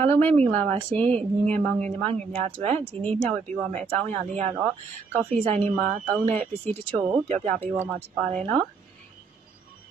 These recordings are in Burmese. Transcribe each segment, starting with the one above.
အားလုံးပဲမင်္ဂလာပါရှင်ညီငယ်မောင်ငယ်ညီမငယ်များအတွက်ဒီနေ့မျှဝေပေးသွားမယ့်အကြောင်းအရာလေးကတော့ coffee ဆိုင်တွေမှာသုံးတဲ့ပစ္စည်းတချို့ကိုပြောပြပေးသွားမှာဖြစ်ပါတယ်နော်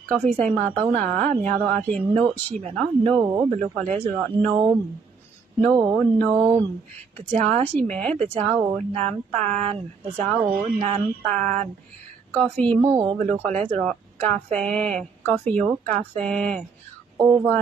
coffee ဆိုင်မှာသုံးတာကအများသောအားဖြင့် note ရှိမယ်နော် note ကိုဘယ်လိုခေါ်လဲဆိုတော့ gnome note ကို gnome တကြားရှိမယ်တကြားကိုနမ်းတန်တကြားကိုနမ်းတန် coffee မို့ကိုဘယ်လိုခေါ်လဲဆိုတော့ကာဖေ coffee ကိုကာဖေ over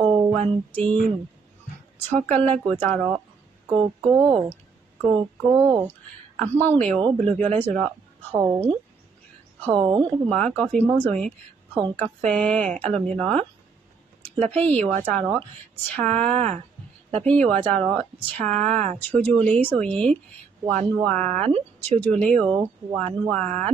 ချင်းကို Ovaltine Ovaltine ချောကလက်ကိုကြတော့ကိုကိုကိုကိုအမှောင့်တွေကိုဘယ်လိုပြောလဲဆိုတော့ဖုံဖုံဥပမာ coffee မုန့်ဆိုရင်ဖုံကဖဲအဲ့လိုမျိုးเนาะလက်ဖက်ရည်ဝါကြတော့ချာလက်ဖက်ရည်ဝါကြတော့ချာချိုချိုလေးဆိုရင်หวานหวานချိုချိုလေးကိုหวานหวาน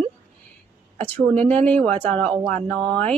အချိုနည်းနည်းလေးဝါကြတော့หวานน้อย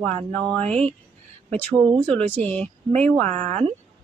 หวานน้อย မချိုဘူးဆိုလို့ရှိရင်မေးဝမ်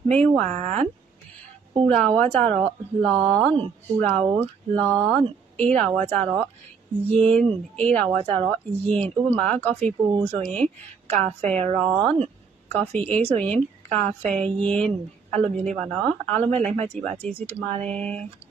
မေးဝမ်ပူတာဝါကြတော့ lawn ပူတာကို lawn အေးတာဝါကြတော့ yin အေးတာဝါကြတော့ yin ဥပမာ coffee ပူဆိုရင် cafe ron coffee အေးဆိုရင် cafe yin အဲ့လိုမျိုးလေးပါနော်အားလုံးပဲလိုက်မှတ်ကြည့်ပါကျေးဇူးတင်ပါတယ်